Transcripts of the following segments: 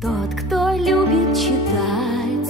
Тот, кто любит читать,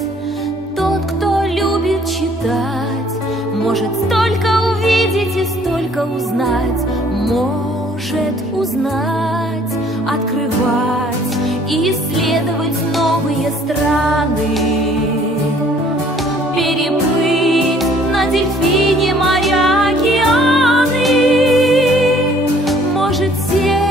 тот, кто любит читать, может столько увидеть и столько узнать, может узнать, открывать и исследовать новые страны, переплыть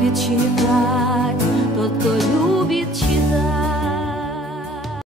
любит читать.